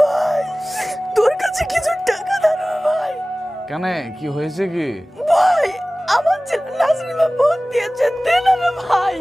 ভাই তোর কাছে কিছু টাকা দাঁড়ো ভাই। কেন কি হয়েছে কি? ভাই আমার ছেলে নাজরিমা ফোন দিয়েছে না ভাই।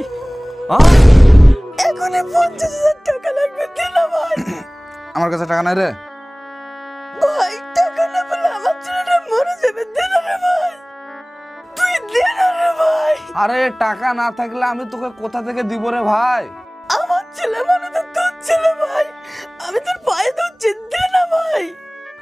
এখনই পঞ্চাশ হাজার টাকা লাগবে দে না ভাই। আমার কাছে টাকা নাই রে। ভাই টাকা না পেলে আমার ছেলেটা মরে যাবে দে না রে ভাই। তুই দে না রে ভাই। আরে টাকা না থাকলে আমি তোকে কোথা থেকে দিব রে ভাই? তোর পায়ে ধরছি দে না ভাই।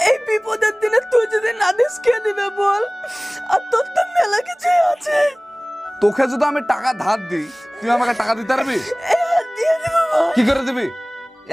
এই বিপদের দিনে তুই যদি না দিস কে দিবে বল আর তোর তো মেলা কিছুই আছে। তোকে যদি আমি টাকা ধার দিই তুই আমাকে টাকা দিতে পারবি? দিয়ে দেবো ভাই কি করে দিবি?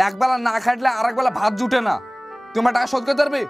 একবেলা না খাটলে আর একবেলা ভাত জুটে না। তুই আমার টাকা শোধ করতে পারবি?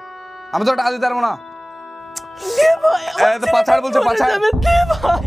আমি তো টাকা দিতে পারব না। দে ভাই তো পাছাড় বলছে, পাছাড়। দে ভাই।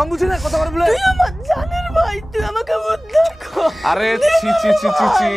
আমি বুঝি না কথা বলে বলে। তুই আমার জানের ভাই তুই আমাকে উদ্ধার কর। আরে ছি ছি ছি ছি ছি।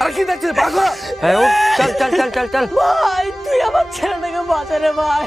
আরে কি দেখছিস পাগল? হ্যাঁ ও চল চল চল চল চল। ভাই তুই আমার ছেলেটাকে বাঁচা রে ভাই।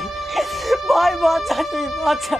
ভাই বাঁচা তুই বাঁচা।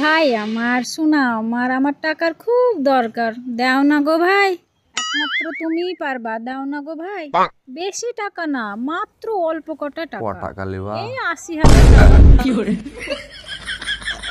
ভাই আমার শোনা আমার আমার টাকার খুব দরকার। দাও না গো ভাই। একমাত্র তুমিই পারবা। দাও না গো ভাই। বেশি টাকা না মাত্র অল্প কটা ক টাকা টাকা লেবা? এই আশি হাজার টাকা।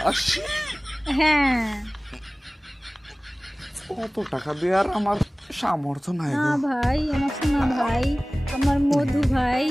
আশি? হ্যাঁ। কত টাকা দিয়ে আর আমার সামর্থ্য নাই না ভাই আমার শোনা ভাই আমার মধু ভাই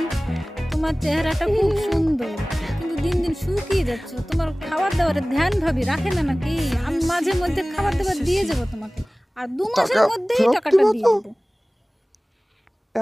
তোমার চেহারাটা খুব সুন্দর। কিন্তু দিন দিন শুকিয়ে যাচ্ছ। তোমার খাবার দাবারের ধ্যান ভাবি রাখে না নাকি? আমি মাঝে মধ্যে খাবার দাবার দিয়ে যাব তোমাকে। আর দু মাসের মধ্যেই টাকাটা দিয়ে দেবো।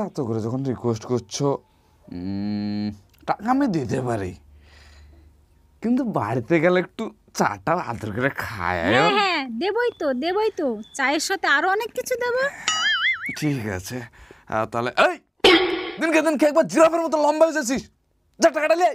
এত করে যখন রিকোয়েস্ট করছ টাকা আমি দিতে পারি। কিন্তু বাড়িতে গেলে একটু চাটা আদর করে খায়। হ্যাঁ হ্যাঁ দেবই তো দেবই তো। চায়ের সাথে আরও অনেক কিছু দেবো। ঠিক আছে। তাহলে এই দিনকে দিনকে একবার জিরাফের মতো লম্বা হয়ে যাচ্ছিস। যা টাকাটা লে।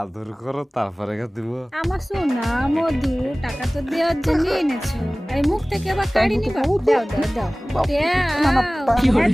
আদর করো তারপরে দিব। আমার সোনা মধু টাকা তো দেওয়ার জন্য এনেছো। এই মুখ থেকে আবার কাড়ি নিবা? দাও দাও দাও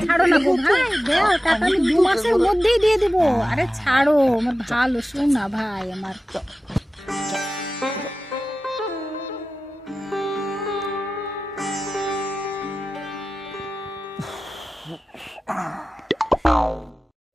ছাড়ো না গো ভাই দাও টাকা আমি দু মাসের মধ্যেই দিয়ে দেবো। আরে ছাড়ো আমার ভালো শোনা ভাই আমার। তো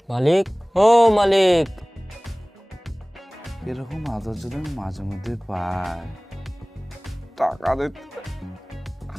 মালিক? ও মালিক! এরকম আদর যদি আমি মাঝে মধ্যে পাই টাকা দিতে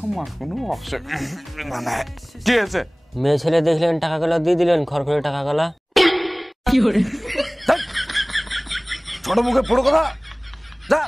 আমার কোনো অসুবিধা নাই। কি আছে মেয়ে ছেলে দেখলেন টাকা টাকাগুলো দিয়ে দিলেন খড়খড়ি টাকাগুলা। ছোট মুখে পুরো কথা। যা।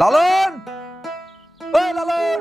লালন! লালন!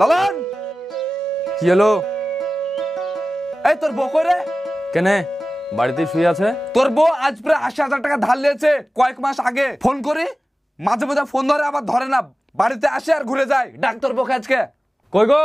লালন! কি হলো? এই তোর বউ কই রে? কেনে? বাড়িতে শুয়ে আছে? তোর বউ আজ প্রায় আশি হাজার টাকা ধার লিয়েছে কয়েক মাস আগে। ফোন করি মাঝে মাঝে ফোন ধরে আবার ধরে না। বাড়িতে আসে আর ঘুরে যায়। ডাক তোর বউকে আজকে। কই গো?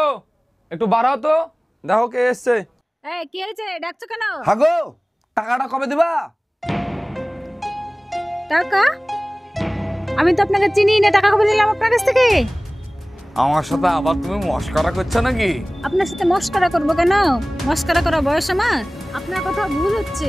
একটু বাড়াও তো। দেখো কে এসছে। এই কি হয়েছে? ডাকছো কেন? হাগো টাকাটা কবে দিবা? টাকা? আমি তো আপনাকে চিনি না। টাকা কবে নিলাম আপনার কাছ থেকে? আমার সাথে আবার তুমি মস্করা করছ নাকি? আপনার সাথে মস্করা করব কেন? মস্করা করা বয়স আমার? আপনার কথা ভুল হচ্ছে।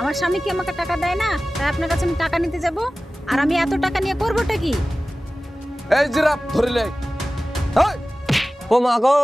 আমার স্বামী কি আমাকে টাকা দেয় না? তাই আপনার কাছে আমি টাকা নিতে যাব? আর আমি এত টাকা নিয়ে করবোটা কি? এই জিরাফ ধরিলে ও মা গো!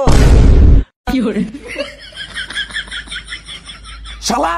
শালা!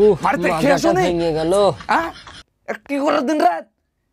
উহ, বাড়িতে খেয়ে আসো নি? ভেঙে গেল। হ্যাঁ কি করে দিন রাত?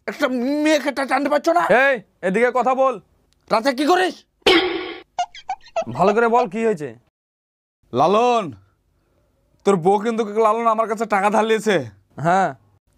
একটা মেয়েকে টানতে পারছ না? এই এদিকে কথা বল। রাতে কি করিস? ভালো করে বল কি হয়েছে? লালন তোর বউ কিন্তু লালন আমার কাছে টাকা ধার লিয়েছে হ্যাঁ।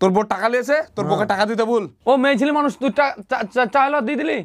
তোর বউ টাকা লিয়েছে তোর বউকে টাকা দিতে ভুল? ও মেয়ে ছেলে মানুষ তুই টা- চা- চা- চাইলো দিয়ে দিলি?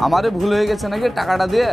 আমারে ভুল হয়ে গেছে নাকি টাকাটা দিয়ে?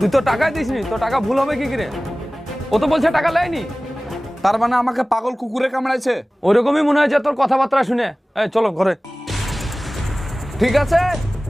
তুই তো টাকাই দিসনি তো টাকা ভুল হবে কি করে? ও তো বলছে টাকা লেয়নি। তার মানে আমাকে পাগল কুকুরে কামড়াইছে? ওরকমই মনে হয়েছে তোর কথাবার্তা শুনে। এই চলো ঘরে। ঠিক আছে?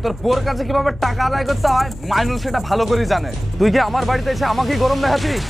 তোর বোর কাছে কীভাবে টাকা আদায় করতে হয় মাইনুল সেটা ভালো করে জানে। তুই কি আমার বাড়িতে এসে আমাকেই গরম দেখাচ্ছিস?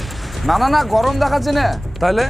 না না না গরম দেখাচ্ছে না। তাহলে?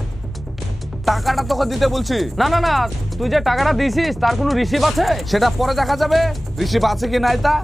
টাকাটা তোকে দিতে বলছি। না না না তুই যে টাকাটা দিছিস তার কোনো রিসিভ আছে? সেটা পরে দেখা যাবে রিসিভ আছে কি নাই তা।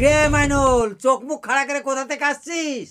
কে মাইনুল? চোখ মুখ খাড়া করে কোথা থেকে আসছিস?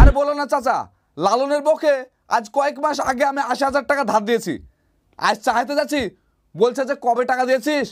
আরে বলো না চাচা লালনের বকে আজ কয়েক মাস আগে আমি আশি হাজার টাকা ধার দিয়েছি। আজ চাইতে যাচ্ছি বলছে যে কবে টাকা দিয়েছিস?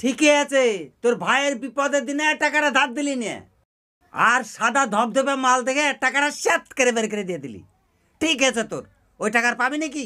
ঠিকই আছে তোর ভাইয়ের বিপদের দিনে টাকাটা ধার দিলি নে। আর সাদা ধবধবে মাল থেকে টাকাটা স্যাত করে বের করে দিয়ে দিলি। ঠিক আছে তোর ওই টাকার পাবি নাকি?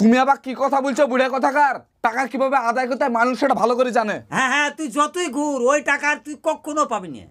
তুমি আবার কি কথা বলছো? বুড়ে কথাকার? টাকা কীভাবে আদায় করতে মানুষ সেটা ভালো করে জানে। হ্যাঁ হ্যাঁ তুই যতই ঘুর ওই টাকার তুই কখনো পাবি না।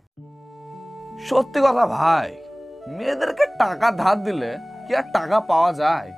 সত্যি কথা ভাই মেয়েদেরকে টাকা ধার দিলে কি আর টাকা পাওয়া যায়?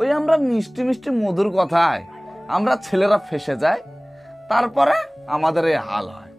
ওই আমরা মিষ্টি মিষ্টি মধুর কথায় আমরা ছেলেরা ফেসে যাই তারপরে আমাদের এই হাল হয়।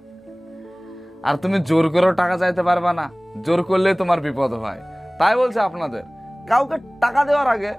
আর তুমি জোর করেও টাকা চাইতে পারবে না জোর করলে তোমার বিপদ হয়। তাই বলছে আপনাদের কাউকে টাকা দেওয়ার আগে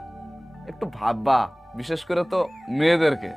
একটু ভাববা, বিশেষ করে তো মেয়েদেরকে।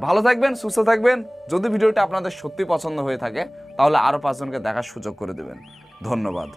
ভালো থাকবেন, সুস্থ থাকবেন। যদি ভিডিওটা আপনাদের সত্যি পছন্দ হয়ে থাকে, তাহলে আরও পাঁচজনকে দেখার সুযোগ করে দেবেন। ধন্যবাদ।